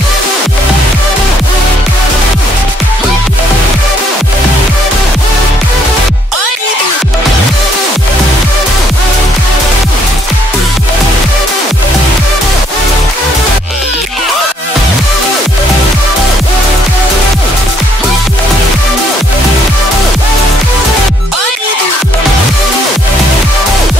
Bye.